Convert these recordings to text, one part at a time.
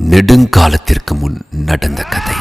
நெடுங்காலத்திற்கு முன் நடந்த கதை.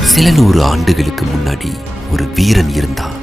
சில நூறு ஆண்டுகளுக்கு முன்னாடி ஒரு வீரன் இருந்தான்.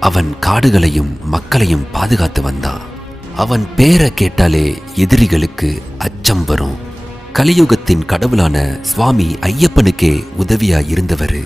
அவன் காடுகளையும் மக்களையும் பாதுகாத்து வந்தான். அவன் பேரை கேட்டாலே எதிரிகளுக்கு அச்சம் வரும். கலியுகத்தின் கடவுளான சுவாமி ஐயப்பனுக்கே உதவியா இருந்தவர்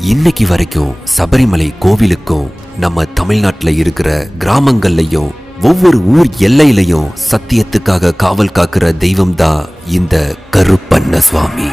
இன்னைக்கு வரைக்கும் சபரிமலை கோவிலுக்கும் நம்ம தமிழ்நாட்டில் இருக்கிற கிராமங்கள்லையும் ஒவ்வொரு ஊர் எல்லையிலையும் சத்தியத்துக்காக காவல் காக்கிற தெய்வம் தான் இந்த கருப்பண்ண சுவாமி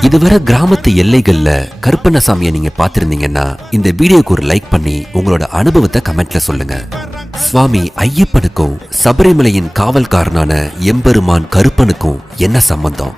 இதுவரை கிராமத்து எல்லைகள்ல கருப்பண்ணசாமியை நீங்க பார்த்திருந்தீங்கன்னா இந்த வீடியோக்கு ஒரு லைக் பண்ணி உங்களோட அனுபவத்தை கமெண்ட்ல சொல்லுங்க. சுவாமி ஐயப்பனுக்கும் சபரிமலையின் காவல்காரனான எம்பெருமான் கருப்பனுக்கும் என்ன சம்பந்தம்?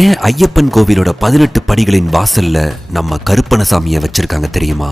ஏன் ஐயப்பன் கோவிலோட பதினெட்டு படிகளின் வாசல்ல நம்ம கருப்பண்ணசாமியை வச்சிருக்காங்க தெரியுமா?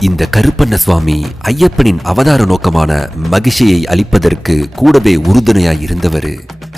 இந்த கருப்பண்ண சுவாமி ஐயப்பனின் அவதார நோக்கமான மகிழ்ச்சியை அளிப்பதற்கு கூடவே உறுதுணையாய் இருந்தவர்.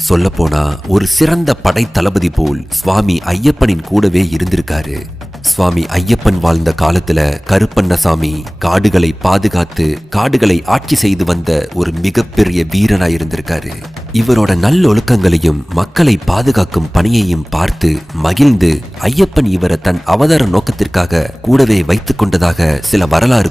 சொல்லப்போனா ஒரு சிறந்த படை தளபதி போல் சுவாமி ஐயப்பனின் கூடவே இருந்திருக்காரு. சுவாமி ஐயப்பன் வாழ்ந்த காலத்துல கருப்பண்ணசாமி காடுகளை பாதுகாத்து காடுகளை ஆட்சி செய்து வந்த ஒரு மிகப்பெரிய வீரனா இருந்திருக்காரு. இவரோட நல்லொழுக்கங்களையும் மக்களை பாதுகாக்கும் பணியையும் பார்த்து மகிழ்ந்து ஐயப்பன் இவரை தன் அவதார நோக்கத்திற்காக கூடவே வைத்துக் கொண்டதாக சில வரலாறு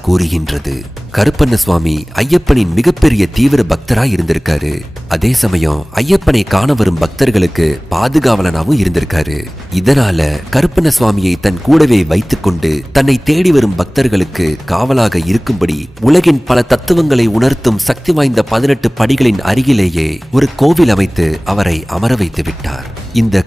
கூறுகின்றது. கருப்பண்ண சுவாமி ஐயப்பனின் மிகப்பெரிய தீவிர பக்தராய் இருந்திருக்காரு. அதே சமயம் ஐயப்பனை காண வரும் பக்தர்களுக்கு பாதுகாவலனாவும் இருந்திருக்காரு. இதனால கருப்பண்ண சுவாமியை தன் கூடவே வைத்துக்கொண்டு தன்னை தேடி வரும் பக்தர்களுக்கு காவலாக இருக்கும்படி உலகின் பல தத்துவங்களை உணர்த்தும் சக்தி வாய்ந்த பதினெட்டு படிகளின் அருகிலேயே ஒரு கோவில் அமைத்து அவரை அமர வைத்து விட்டார். இந்த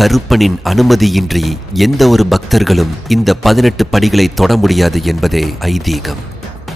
கருப்பனின் அனுமதியின்றி எந்த ஒரு பக்தர்களும் இந்த பதினெட்டு படிகளை தொட முடியாது என்பதே ஐதீகம்.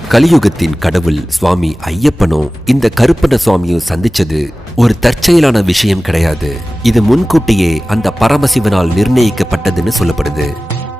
கலியுகத்தின் கடவுள் சுவாமி ஐயப்பனோ இந்த கருப்பன சுவாமியும் சந்திச்சது ஒரு தற்செயலான விஷயம் கிடையாது. இது முன்கூட்டியே அந்த பரமசிவனால் நிர்ணயிக்கப்பட்டதுன்னு சொல்லப்படுது.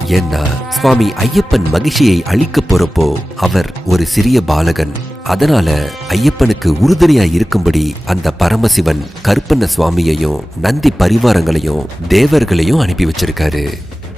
ஏன்னா சுவாமி ஐயப்பன் மகிழ்ச்சியை அழிக்க போறப்போ அவர் ஒரு சிறிய பாலகன் அதனால ஐயப்பனுக்கு உறுதுணையா இருக்கும்படி அந்த பரமசிவன் கருப்பண்ண சுவாமியையும் நந்தி பரிவாரங்களையும் தேவர்களையும் அனுப்பி வச்சிருக்காரு.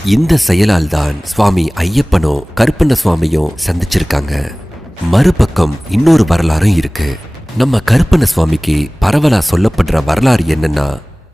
இந்த செயலால் தான் சுவாமி ஐயப்பனும் கருப்பண்ண சுவாமியும் சந்திச்சிருக்காங்க. மறுபக்கம் இன்னொரு வரலாறும் இருக்கு. நம்ம கருப்பண்ண சுவாமிக்கு பரவலா சொல்லப்படுற வரலாறு என்னன்னா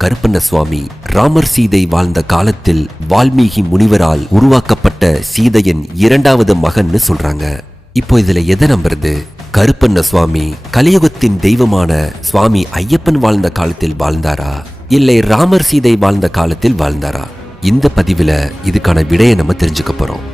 கருப்பண்ண சுவாமி ராமர் சீதை வாழ்ந்த காலத்தில் வால்மீகி முனிவரால் உருவாக்கப்பட்ட சீதையின் இரண்டாவது மகன்னு சொல்றாங்க. இப்போ இதுல எதை நம்புறது? கருப்பண்ண சுவாமி கலியுகத்தின் தெய்வமான சுவாமி ஐயப்பன் வாழ்ந்த காலத்தில் வாழ்ந்தாரா? இல்லை ராமர் சீதை வாழ்ந்த காலத்தில் வாழ்ந்தாரா? இந்த பதிவில் இதுக்கான விடையை நம்ம தெரிஞ்சுக்க போறோம்.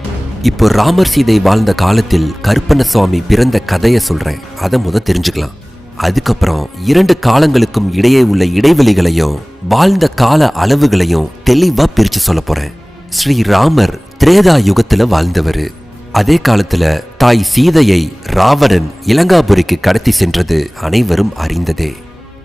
இப்போ ராமர் சீதை வாழ்ந்த காலத்தில் கருப்பண்ண சுவாமி பிறந்த கதையை சொல்றேன். அதை முத தெரிஞ்சுக்கலாம். அதுக்கப்புறம் இரண்டு காலங்களுக்கும் இடையே உள்ள இடைவெளிகளையும் வாழ்ந்த கால அளவுகளையும் தெளிவா பிரிச்சு சொல்ல போறேன். ஸ்ரீ ராமர் திரேதா யுகத்துல வாழ்ந்தவர். அதே காலத்துல தாய் சீதையை ராவணன் இலங்காபுரிக்கு கடத்தி சென்றது அனைவரும் அறிந்ததே.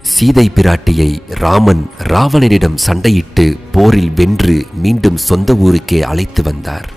சீதை பிராட்டியை ராமன் ராவணனிடம் சண்டையிட்டு போரில் வென்று மீண்டும் சொந்த ஊருக்கே அழைத்து வந்தார்.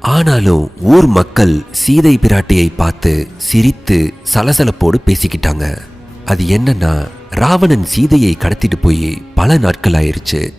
ஆனாலும் ஊர் மக்கள் சீதை பிராட்டியை பார்த்து சிரித்து சலசலப்போடு பேசிக்கிட்டாங்க. அது என்னன்னா ராவணன் சீதையை கடத்திட்டு போய் பல நாட்கள் ஆயிருச்சு.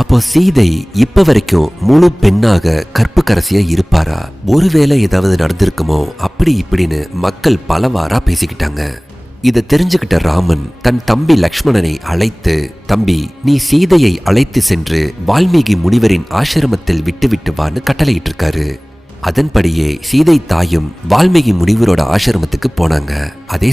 அப்போ சீதை இப்ப வரைக்கும் முழு பெண்ணாக கற்புக்கரசியா இருப்பாரா? ஒருவேளை ஏதாவது நடந்திருக்குமோ? அப்படி இப்படின்னு மக்கள் பலவாரா பேசிக்கிட்டாங்க. இதை தெரிஞ்சுக்கிட்ட ராமன் தன் தம்பி லக்ஷ்மணனை அழைத்து தம்பி நீ சீதையை அழைத்து சென்று வால்மீகி முனிவரின் ஆசிரமத்தில் விட்டுவிட்டு வான்னு கட்டளையிட்டு இருக்காரு அதன்படியே சீதை தாயும் வால்மீகி முனிவரோட ஆசிரமத்துக்கு போனாங்க. அதே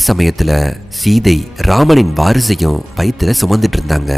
சமயத்துல சீதை ராமனின் வாரிசையும் வயிற்றுல சுமந்துட்டு இருந்தாங்க.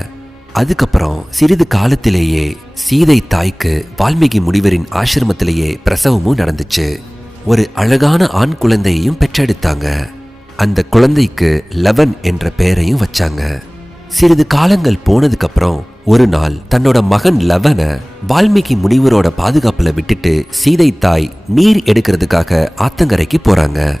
அதுக்கப்புறம் சிறிது காலத்திலேயே சீதை தாய்க்கு வால்மீகி முனிவரின் ஆசிரமத்திலேயே பிரசவமும் நடந்துச்சு. ஒரு அழகான ஆண் குழந்தையையும் பெற்றெடுத்தாங்க. அந்த குழந்தைக்கு லவன் என்ற பெயரையும் வச்சாங்க. சிறிது காலங்கள் போனதுக்கு அப்புறம் ஒரு நாள் தன்னோட மகன் லவனை வால்மீகி முனிவரோட பாதுகாப்புல விட்டுட்டு சீதை தாய் நீர் எடுக்கிறதுக்காக ஆத்தங்கரைக்கு போறாங்க.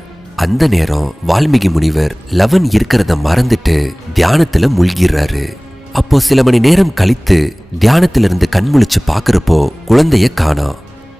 அந்த நேரம் வால்மீகி முனிவர் லவன் இருக்கிறத மறந்துட்டு தியானத்துல முழ்கிறாரு அப்போ சில மணி நேரம் கழித்து தியானத்திலிருந்து கண்முழிச்சு பார்க்கறப்போ குழந்தைய காணா.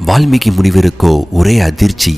வால்மீகி முனிவருக்கோ ஒரே அதிர்ச்சி.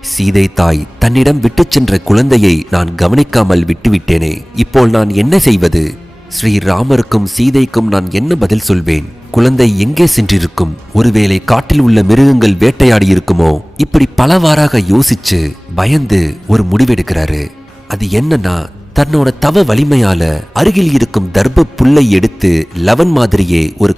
சீதை தாய் தன்னிடம் விட்டுச் சென்ற குழந்தையை நான் கவனிக்காமல் விட்டுவிட்டேனே. இப்போ நான் என்ன செய்வது? ஸ்ரீ ராமருக்கும் சீதைக்கும் நான் என்ன பதில் சொல்வேன்? குழந்தை எங்கே சென்றிருக்கும்? ஒருவேளை காட்டில் உள்ள மிருகங்கள் வேட்டையாடி இருக்குமோ? இப்படி பலவாறாக யோசிச்சு பயந்து ஒரு முடிவெடுக்கிறாரு. அது என்னன்னா தன்னோட தவ வலிமையால அருகில் இருக்கும் தர்ப்ப புல்லை எடுத்து லவன் மாதிரியே ஒரு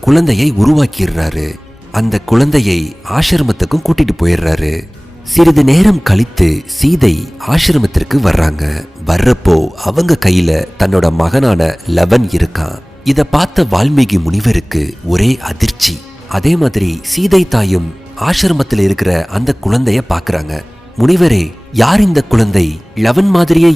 குழந்தையை உருவாக்கிடுறாரு. அந்த குழந்தையை ஆசிரமத்துக்கும் கூட்டிட்டு போயிடுறாரு. சிறிது நேரம் கழித்து சீதை ஆசிரமத்திற்கு வர்றாங்க. வர்றப்போ அவங்க கையில தன்னோட மகனான லவன் இருக்கான். இதை பார்த்த வால்மீகி முனிவருக்கு ஒரே அதிர்ச்சி. அதே மாதிரி சீதை தாயும் ஆசிரமத்தில் இருக்கிற அந்த குழந்தைய பாக்குறாங்க. முனிவரே யார் இந்த குழந்தை? லவன் மாதிரியே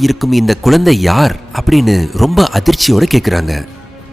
இருக்கும் இந்த குழந்தை யார்? அப்படின்னு ரொம்ப அதிர்ச்சியோட கேட்குறாங்க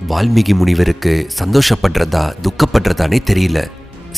வால்மீகி முனிவருக்கு சந்தோஷப்படுறதா துக்கப்படுறதானே தெரியல.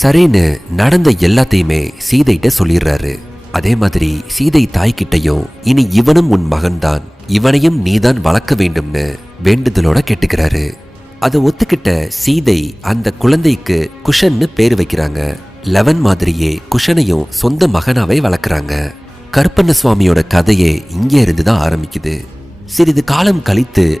சரின்னு நடந்த எல்லாத்தையுமே சீதைகிட்ட சொல்லிடுறாரு. அதே மாதிரி சீதை தாய்கிட்டையும் இனி இவனும் உன் மகன்தான். இவனையும் நீதான் வளர்க்க வேண்டும்னு வேண்டுதலோட கேட்டுக்கிறாரு. அதை ஒத்துக்கிட்ட சீதை அந்த குழந்தைக்கு குஷன்னு பேர் வைக்கிறாங்க. லெவன் மாதிரியே குஷனையும் சொந்த மகனாவே வளர்க்குறாங்க. கருப்பண்ண சுவாமியோட கதையே இங்கே இருந்து தான் ஆரம்பிக்குது. சிறிது காலம் கழித்து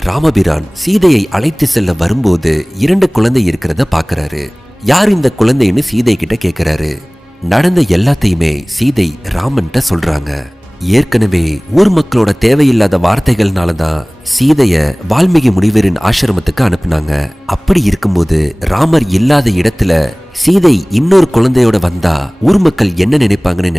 ராமபிரான் சீதையை அழைத்து செல்ல வரும்போது இரண்டு குழந்தை இருக்கிறத பார்க்கறாரு. யார் இந்த குழந்தைன்னு சீதை கிட்ட கேட்கிறாரு நடந்த எல்லாத்தையுமே சீதை ராமன்ட்ட சொல்றாங்க. ஏற்கனவே ஊர் மக்களோட தேவையில்லாத வார்த்தைகள்னால தான் சீதைய வால்மீகி முனிவரின் ஆசிரமத்துக்கு அனுப்புனாங்க. அப்படி இருக்கும்போது ராமர் இல்லாத இடத்துல சீதை இன்னொரு குழந்தையோட வந்தா ஊர் மக்கள் என்ன நினைப்பாங்கன்னு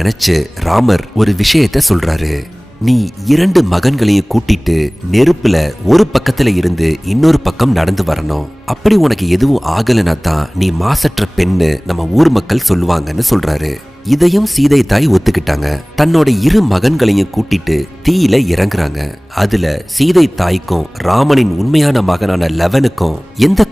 நினைச்சு ராமர் ஒரு விஷயத்த சொல்றாரு. நீ இரண்டு மகன்களையும் கூட்டிட்டு நெருப்புல ஒரு பக்கத்துல இருந்து இன்னொரு பக்கம் நடந்து வரணும். அப்படி உனக்கு எதுவும் ஆகலைனா தான் நீ மாசற்ற பெண்ணு நம்ம ஊர் மக்கள் சொல்லுவாங்கன்னு சொல்றாரு. இதையும் சீதை தாய் ஒத்துக்கிட்டாங்க. தன்னோட இரு மகன்களையும் கூட்டிட்டு தீயில இறங்குறாங்க. அதுல சீதை தாய்க்கும் ராமனின் உண்மையான மகனான லெவனுக்கும் எந்த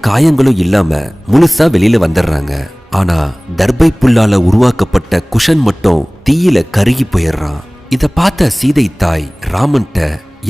காயங்களும் இல்லாம முழுசா வெளியில வந்துடுறாங்க. ஆனா தர்பை புல்லால உருவாக்கப்பட்ட குஷன் மட்டும் தீயில கருகி போயிடுறான். இத பார்த்த சீதை தாய் ராமன்ட்ட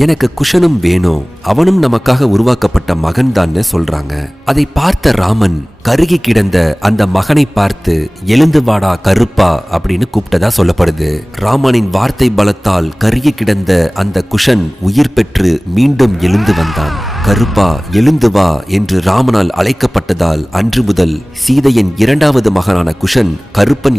எனக்கு குஷனும் வேணும் அவனும் நமக்காக உருவாக்கப்பட்ட மகன்தான்னு சொல்றாங்க. அதை பார்த்த ராமன் கருகி கிடந்த அந்த மகனை பார்த்து எழுந்து வாடா கருப்பா அப்படின்னு கூப்பிட்டதா சொல்லப்படுது. ராமனின் வார்த்தை பலத்தால் கருகி கிடந்த அந்த குஷன் உயிர் பெற்று மீண்டும் எழுந்து வந்தான். கருப்பா எழுந்து வா என்று ராமனால் அழைக்கப்பட்டதால் அன்று முதல் சீதையின் இரண்டாவது மகனான குஷன் கருப்பன்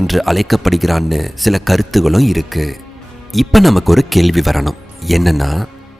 என்று அழைக்கப்படுகிறான்னு சில கருத்துகளும் இருக்கு. இப்ப நமக்கு ஒரு கேள்வி வரணும். என்னன்னா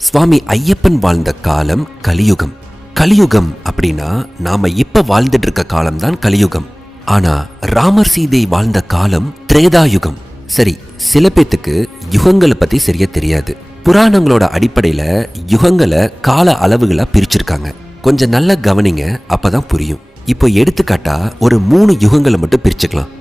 சுவாமி ஐயப்பன் வாழ்ந்த காலம் கலியுகம். கலியுகம் அப்படின்னா நாம இப்ப வாழ்ந்துட்டு இருக்க காலம் தான் கலியுகம். ஆனா ராமர் சீதை வாழ்ந்த காலம் திரேதாயுகம். சரி சில பேத்துக்கு யுகங்களை பத்தி சரியா தெரியாது. புராணங்களோட அடிப்படையில யுகங்களை கால அளவுகளா பிரிச்சிருக்காங்க. கொஞ்சம் நல்லா கவனிங்க அப்பதான் புரியும். இப்போ எடுத்துக்காட்டா ஒரு மூணு யுகங்களை மட்டும் பிரிச்சுக்கலாம்.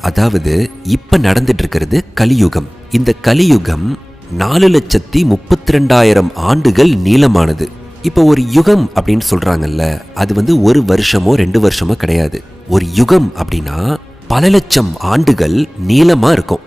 அதாவது இப்ப நடந்துட்டு இருக்கிறது கலியுகம். இந்த கலியுகம் நாலு லட்சத்தி முப்பத்தி ரெண்டாயிரம் ஆண்டுகள் நீளமானது. இப்போ ஒரு யுகம் அப்படின்னு சொல்றாங்கல்ல அது வந்து ஒரு வருஷமோ ரெண்டு வருஷமோ கிடையாது. ஒரு யுகம் அப்படின்னா பல லட்சம் ஆண்டுகள் நீளமா இருக்கும்.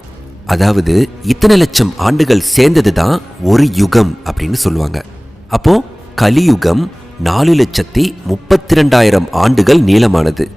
அதாவது இத்தனை லட்சம் ஆண்டுகள் சேர்ந்தது தான் ஒரு யுகம் அப்படின்னு சொல்லுவாங்க. அப்போ கலியுகம் நாலு லட்சத்தி முப்பத்தி ரெண்டாயிரம் ஆண்டுகள் நீளமானது.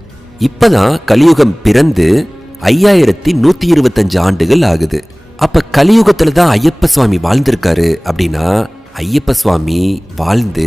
இப்பதான் கலியுகம் பிறந்து ஐயாயிரத்தி நூத்தி இருபத்தஞ்சு ஆண்டுகள் ஆகுது. அப்ப கலியுகத்துல தான் ஐயப்ப சுவாமி வாழ்ந்திருக்காரு அப்படின்னா ஐயப்ப சுவாமி வாழ்ந்து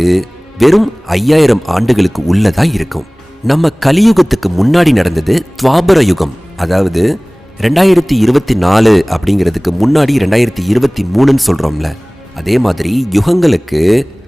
வெறும் ஐயாயிரம் ஆண்டுகளுக்கு உள்ளதா இருக்கும். நம்ம கலியுகத்துக்கு முன்னாடி நடந்தது துவாபர யுகம். அதாவது ரெண்டாயிரத்தி இருபத்தி நாலு அப்படிங்கிறதுக்கு முன்னாடி ரெண்டாயிரத்தி இருபத்தி மூணுன்னு சொல்றோம்ல. அதே மாதிரி யுகங்களுக்கு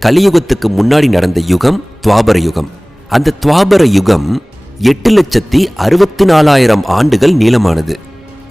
கலியுகத்துக்கு முன்னாடி நடந்த யுகம் துவாபர யுகம். அந்த துவாபர யுகம் எட்டு லட்சத்தி அறுபத்தி நாலாயிரம் ஆண்டுகள் நீளமானது.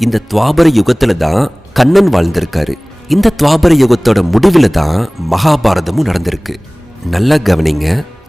இந்த துவாபர யுகத்துல தான் கண்ணன் வாழ்ந்திருக்காரு. இந்த துவாபர யுகத்தோட முடிவில் தான் மகாபாரதமும் நடந்திருக்கு. நல்லா கவனிங்க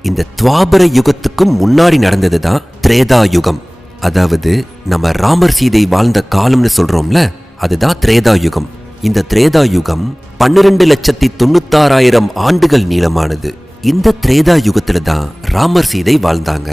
இந்த துவாபர யுகத்துக்கும் முன்னாடி நடந்தது தான் திரேதா யுகம். அதாவது நம்ம ராமர் சீதை வாழ்ந்த காலம்னு சொல்றோம்ல அதுதான் திரேதா யுகம். இந்த திரேதா யுகம் பன்னிரண்டு லட்சத்தி தொண்ணூத்தாறாயிரம் ஆண்டுகள் நீளமானது. இந்த திரேதா யுகத்துல தான் ராமர் சீதை வாழ்ந்தாங்க.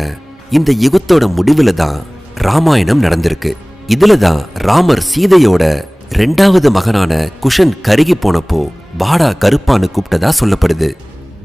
இந்த யுகத்தோட முடிவுல தான் ராமாயணம் நடந்திருக்கு. இதுல தான் ராமர் சீதையோட ரெண்டாவது மகனான குஷன் கருகி போனப்போ வாடா கருப்பான்னு கூப்பிட்டதா சொல்லப்படுது.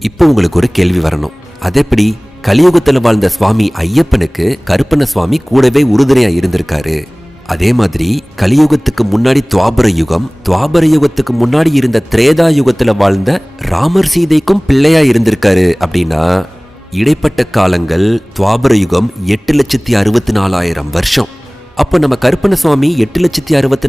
இப்போ உங்களுக்கு ஒரு கேள்வி வரணும். அதெப்படி? கலியுகத்தில் வாழ்ந்த சுவாமி ஐயப்பனுக்கு கருப்பண்ண சுவாமி கூடவே உறுதுணையா இருந்திருக்காரு. அதே மாதிரி கலியுகத்துக்கு முன்னாடி துவாபர யுகம் துவாபர யுகத்துக்கு முன்னாடி இருந்த திரேதா யுகத்துல வாழ்ந்த ராமர் சீதைக்கும் பிள்ளையா இருந்திருக்காரு அப்படின்னா இடைப்பட்ட காலங்கள் துவாபர யுகம் எட்டு லட்சத்தி அறுபத்தி நாலாயிரம் வருஷம். அப்போ நம்ம கருப்பண்ண சுவாமி எட்டு லட்சத்தி அறுபத்தி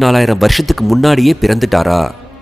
நாலாயிரம் வருஷத்துக்கு முன்னாடியே பிறந்துட்டாரா?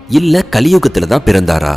இல்ல கலியுகத்துல தான் பிறந்தாரா?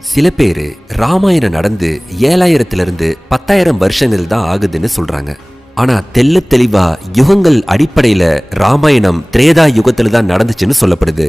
சில பேர் ராமாயணம் நடந்து ஏழாயிரத்திலிருந்து பத்தாயிரம் வருஷங்கள் தான் ஆகுதுன்னு சொல்றாங்க. ஆனா தெல்ல தெளிவா யுகங்கள் அடிப்படையில ராமாயணம் திரேதா யுகத்துல தான் நடந்துச்சுன்னு சொல்லப்படுது.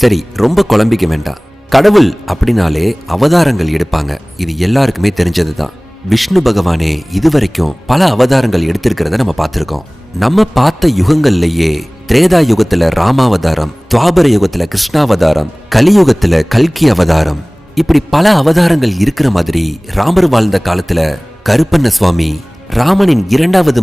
சரி ரொம்ப குழம்பிக்க வேண்டாம். கடவுள் அப்படின்னாலே அவதாரங்கள் எடுப்பாங்க. இது எல்லாருக்குமே தெரிஞ்சதுதான். விஷ்ணு பகவானே இதுவரைக்கும் பல அவதாரங்கள் எடுத்திருக்கிறத நம்ம பார்த்துருக்கோம். நம்ம பார்த்த யுகங்கள்லயே திரேதா யுகத்துல ராமாவதாரம் துவாபர யுகத்துல கிருஷ்ணாவதாரம் கலியுகத்துல கல்கி அவதாரம். இப்படி பல அவதாரங்கள் இருக்கிற மாதிரி ராமர் வாழ்ந்த காலத்துல கருப்பண்ண சுவாமி ராமனின் இரண்டாவது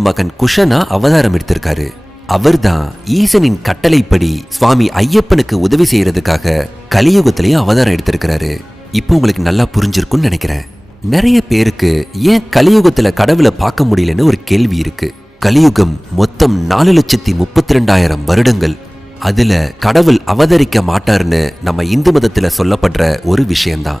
மகன் குஷனா அவதாரம் எடுத்திருக்காரு. அவர்தான் ஈசனின் கட்டளைப்படி சுவாமி ஐயப்பனுக்கு உதவி செய்யறதுக்காக கலியுகத்திலையும் அவதாரம் எடுத்திருக்கிறாரு. இப்போ உங்களுக்கு நல்லா புரிஞ்சிருக்கும்னு நினைக்கிறேன். நிறைய பேருக்கு ஏன் கலியுகத்துல கடவுளை பார்க்க முடியலன்னு ஒரு கேள்வி இருக்கு. கலியுகம் மொத்தம் நாலு லட்சத்தி முப்பத்தி ரெண்டாயிரம் வருடங்கள். அதுல கடவுள் அவதரிக்க மாட்டார்னு நம்ம இந்து மதத்துல சொல்லப்படுற ஒரு விஷயம்தான்.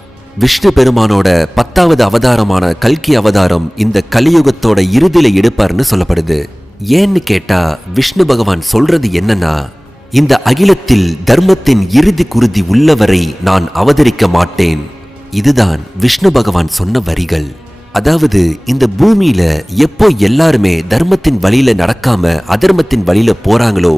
விஷ்ணு பெருமானோட பத்தாவது அவதாரமான கல்கி அவதாரம் இந்த கலியுகத்தோட இறுதியில எடுப்பார்னு சொல்லப்படுது. ஏன்னு கேட்டா விஷ்ணு பகவான் சொல்றது என்னன்னா இந்த அகிலத்தில் தர்மத்தின் இறுதி குருதி உள்ளவரை நான் அவதரிக்க மாட்டேன். இதுதான் விஷ்ணு பகவான் சொன்ன வரிகள். அதாவது இந்த பூமியில எப்போ எல்லாருமே தர்மத்தின் வழியில நடக்காம அதர்மத்தின் வழியில போறாங்களோ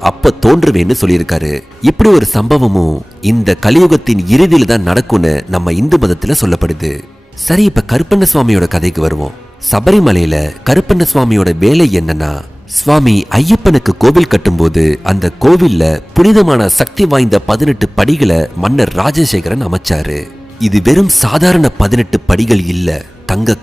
அப்ப தோன்றுவேன்னு சொல்லியிருக்காரு. இப்படி ஒரு சம்பவமும் இந்த கலியுகத்தின் இறுதியில தான் நடக்கும்னு நம்ம இந்து மதத்துல சொல்லப்படுது. சரி இப்ப கருப்பண்ண சுவாமியோட கதைக்கு வருவோம். சபரிமலையில கருப்பண்ண சுவாமியோட வேலை என்னன்னா சுவாமி ஐயப்பனுக்கு கோவில் கட்டும்போது அந்த கோவில்ல புனிதமான சக்தி வாய்ந்த பதினெட்டு படிகளை மன்னர் ராஜசேகரன் அமைச்சாரு. இது வெறும் சாதாரண பதினெட்டு படிகள் இல்லை. தங்க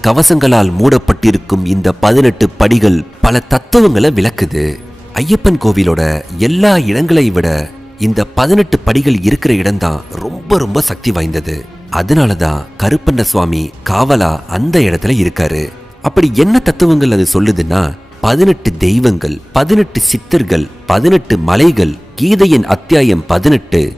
கவசங்களால் மூடப்பட்டிருக்கும் இந்த பதினெட்டு படிகள் பல தத்துவங்களை விளக்குது. ஐயப்பன் கோவிலோட எல்லா இடங்களை விட இந்த பதினெட்டு படிகள் இருக்கிற இடம்தான் ரொம்ப ரொம்ப சக்தி வாய்ந்தது. அதனாலதான் கருப்பண்ண சுவாமி காவலா அந்த இடத்துல இருக்காரு. அப்படி என்ன தத்துவங்கள் அது சொல்லுதுன்னா பதினெட்டு தெய்வங்கள் பதினெட்டு சித்தர்கள் பதினெட்டு மலைகள் கீதையின் அத்தியாயம் பதினெட்டு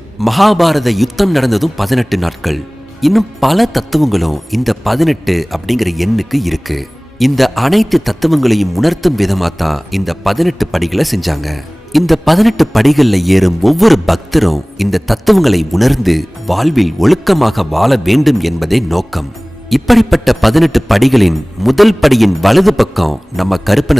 மகாபாரத யுத்தம் நடந்ததும் பதினெட்டு நாட்கள். இன்னும் பல தத்துவங்களும் இந்த பதினெட்டு அப்படிங்கிற எண்ணுக்கு இருக்கு. இந்த அனைத்து தத்துவங்களையும் உணர்த்தும் விதமாக தான் இந்த பதினெட்டு படிகளை செஞ்சாங்க. இந்த பதினெட்டு படிகள்ல ஏறும் ஒவ்வொரு பக்தரும் இந்த தத்துவங்களை உணர்ந்து வாழ்வில் ஒழுக்கமாக வாழ வேண்டும் என்பதே நோக்கம். இப்படிப்பட்ட பதினெட்டு படிகளின் முதல் படியின் வலது பக்கம் நம்ம கருப்பண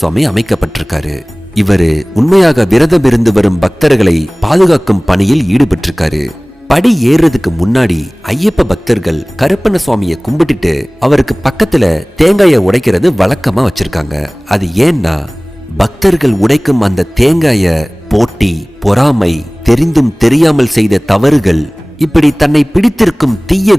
சுவாமி அமைக்கப்பட்டிருக்காரு. இவரு உண்மையாக விரதம் இருந்து வரும் பக்தர்களை பாதுகாக்கும் பணியில் ஈடுபட்டிருக்காரு. படி ஏறுறதுக்கு முன்னாடி ஐயப்ப பக்தர்கள் கருப்பண்ண சுவாமியை கும்பிட்டுட்டு அவருக்கு பக்கத்துல தேங்காயை உடைக்கிறது வழக்கமா வச்சிருக்காங்க. அது ஏன்னா பக்தர்கள் உடைக்கும் அந்த தேங்காய போட்டி பொறாமை தெரிந்தும் தெரியாமல் செய்த தவறுகள் இப்படி தன்னை பிடித்திருக்கும் தீய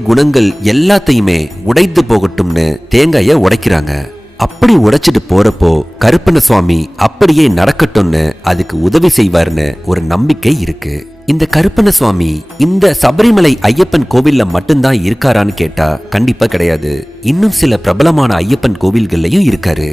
குணங்கள் எல்லாத்தையுமே உடைத்து போகட்டும்னு தேங்காய உடைக்கிறாங்க. அப்படி உடைச்சிட்டு போறப்போ கருப்பண்ண சுவாமி அப்படியே நடக்கட்டும்னு அதுக்கு உதவி செய்வார்னு ஒரு நம்பிக்கை இருக்கு. இந்த கருப்பண்ண சுவாமி இந்த சபரிமலை ஐயப்பன் கோவில்ல மட்டும்தான் இருக்காரான்னு கேட்டா கண்டிப்பா கிடையாது. இன்னும் சில பிரபலமான ஐயப்பன் கோவில்கள்லயும் இருக்காரு.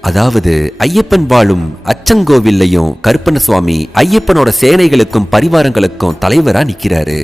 அதாவது ஐயப்பன் வாழும் அச்சங்கோவில்லையும் கருப்பண்ண சுவாமி ஐயப்பனோட சேனைகளுக்கும் பரிவாரங்களுக்கும் தலைவரா நிக்கிறாரு.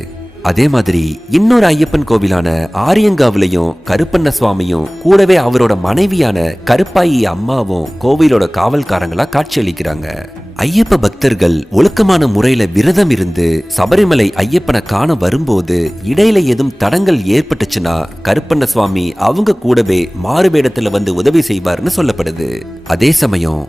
அதே மாதிரி இன்னொரு ஐயப்பன் கோவிலான ஆரியங்காவிலையும் கருப்பண்ண சுவாமியும் கூடவே அவரோட மனைவியான கருப்பாயி அம்மாவும் கோவிலோட காவல்காரங்களா காட்சியளிக்கிறாங்க. ஐயப்ப பக்தர்கள் ஒழுக்கமான முறையில விரதம் இருந்து சபரிமலை ஐயப்பனை காண வரும்போது இடையில ஏதும் தடங்கள் ஏற்பட்டுச்சுன்னா கருப்பண்ண சுவாமி அவங்க கூடவே மாறுவேடத்துல வந்து உதவி செய்வார்னு சொல்லப்படுது. அதே சமயம்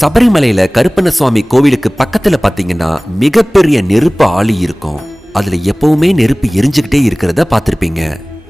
சபரிமலையில கருப்பண்ண சுவாமி கோவிலுக்கு பக்கத்துல பாத்தீங்கன்னா மிகப்பெரிய நெருப்பு ஆளி இருக்கும். அதுல எப்பவுமே நெருப்பு எரிஞ்சுக்கிட்டே இருக்கிறத பார்த்திருப்பீங்க.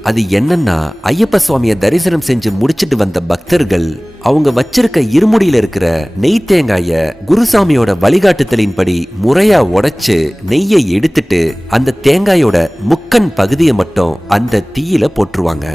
அது என்னன்னா ஐயப்ப சுவாமியை தரிசனம் செஞ்சு முடிச்சிட்டு வந்த பக்தர்கள் அவங்க வச்சிருக்க இருமுடியில இருக்கிற நெய் தேங்காய குருசாமியோட வழிகாட்டுதலின்படி முறையா உடைச்சு நெய்யை எடுத்துட்டு அந்த தேங்காயோட முக்கன் பகுதியை மட்டும் அந்த தீயில போட்டுருவாங்க.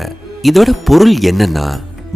இதோட பொருள் என்னன்னா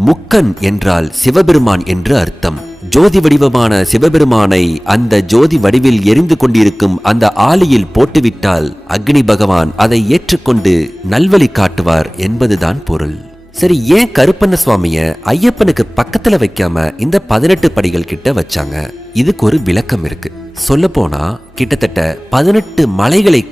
முக்கன் என்றால் சிவபெருமான் என்று அர்த்தம். ஜோதி வடிவமான சிவபெருமானை அந்த ஜோதி வடிவில் எரிந்து கொண்டிருக்கும் அந்த ஆலியில் போட்டுவிட்டால் அக்னி பகவான் அதை ஏற்றுக்கொண்டு நல்வழி காட்டுவார் என்பதுதான் பொருள். சரி ஏன் கருப்பண்ண சுவாமிய ஐயப்பனுக்கு பக்கத்துல வைக்காம இந்த பதினெட்டு படிகள் கிட்ட வச்சாங்க? இதுக்கு ஒரு விளக்கம் இருக்கு. சொல்ல போனா கிட்டத்தட்ட பதினெட்டு மலைகளை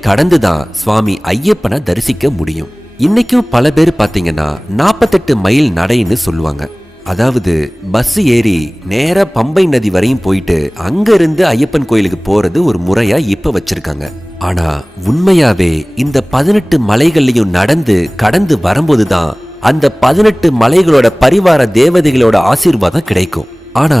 கடந்துதான் சுவாமி ஐயப்பனை தரிசிக்க முடியும். இன்னைக்கும் பல பேர் பாத்தீங்கன்னா நாற்பத்தெட்டு மைல் நடைன்னு சொல்லுவாங்க. அதாவது பஸ் ஏறி நேராக பம்பை நதி வரையும் போயிட்டு அங்க இருந்து ஐயப்பன் கோயிலுக்கு போறது ஒரு முறையா இப்ப வச்சிருக்காங்க. ஆனா உண்மையாவே இந்த பதினெட்டு மலைகள்லையும் நடந்து கடந்து வரும்போதுதான் அந்த பதினெட்டு மலைகளோட பரிவார தேவதைகளோட ஆசீர்வாதம் கிடைக்கும். ஆனா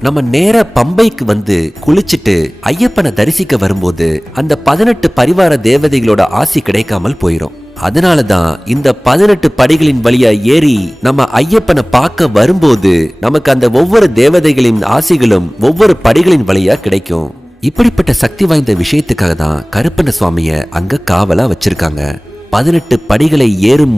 நம்ம நேர பம்பைக்கு வந்து குளிச்சுட்டு ஐயப்பனை தரிசிக்க வரும்போது அந்த பதினெட்டு பரிவார தேவதைகளோட ஆசி கிடைக்காமல் போயிடும் அதனாலதான் இந்த பதினெட்டு படிகளின் வழியா ஏறி நம்ம ஐயப்பனை பார்க்க வரும்போது நமக்கு அந்த ஒவ்வொரு தேவதைகளின் ஆசைகளும் ஒவ்வொரு படிகளின் வழியா கிடைக்கும். இப்படிப்பட்ட சக்தி வாய்ந்த விஷயத்துக்காக தான் கருப்பண்ண சுவாமிய அங்க காவலா வச்சிருக்காங்க. பதினெட்டு படிகளை ஏறும்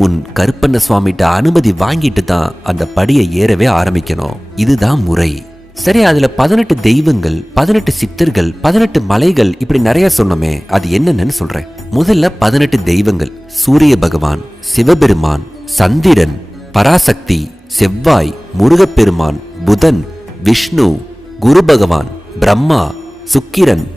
முன் கருப்பண்ண சுவாமிகிட்ட அனுமதி வாங்கிட்டு தான் அந்த படியை ஏறவே ஆரம்பிக்கணும். இதுதான் முறை. சரி அதுல பதினெட்டு தெய்வங்கள் பதினெட்டு சித்தர்கள் பதினெட்டு மலைகள் இப்படி நிறைய சொன்னோமே அது என்னென்னு சொல்றேன். முதல்ல பதினெட்டு தெய்வங்கள். சூரிய பகவான் சிவபெருமான் சந்திரன் பராசக்தி செவ்வாய் முருகப்பெருமான் புதன் விஷ்ணு குரு பகவான் பிரம்மா சுக்கிரன்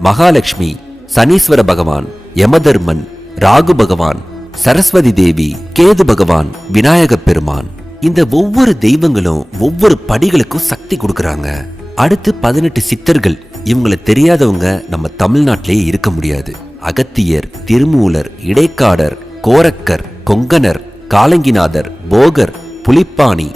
மகாலட்சுமி சனீஸ்வர பகவான் யமதர்மன் ராகு பகவான் சரஸ்வதி தேவி கேது பகவான் விநாயக பெருமான். இந்த ஒவ்வொரு தெய்வங்களும் ஒவ்வொரு படிகளுக்கும் சக்தி கொடுக்கறாங்க. அடுத்து பதினெட்டு சித்தர்கள். இவங்களை தெரியாதவங்க நம்ம தமிழ்நாட்டிலேயே இருக்க முடியாது. அகத்தியர் திருமூலர் இடைக்காடர் கோரக்கர் கொங்கனர் காலங்கிநாதர் போகர் புலிப்பாணி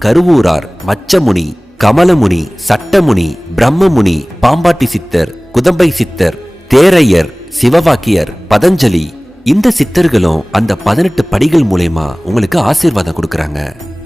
கருவூரார் மச்சமுனி கமலமுனி சட்டமுனி பிரம்மமுனி பாம்பாட்டி சித்தர் குதம்பை சித்தர் தேரையர் சிவவாக்கியர் பதஞ்சலி. இந்த சித்தர்களும் அந்த பதினெட்டு படிகள் மூலயமா உங்களுக்கு ஆசீர்வாதம் கொடுக்கறாங்க.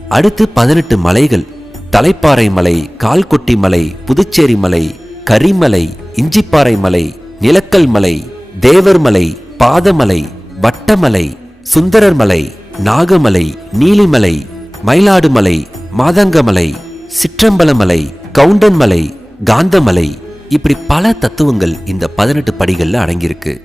அடுத்து பதினெட்டு மலைகள். தலைப்பாறை மலை கால்கொட்டி மலை புதுச்சேரி மலை கரிமலை இஞ்சிப்பாறை மலை நிலக்கல் மலை தேவர்மலை பாதமலை வட்டமலை சுந்தரர் மலை நாகமலை நீலிமலை மயிலாடுமலை மாதங்கமலை சிற்றம்பலமலை கவுண்டன்மலை காந்தமலை இப்படி பல தத்துவங்கள் இந்த பதினெட்டு படிகள்ல அடங்கியிருக்கு.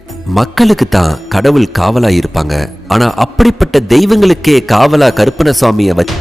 மக்களுக்கு தான் கடவுள் காவலா இருப்பாங்க ஆனா அப்படிப்பட்ட தெய்வங்களுக்கே காவலா கருப்பண சுவாமியை வச்சு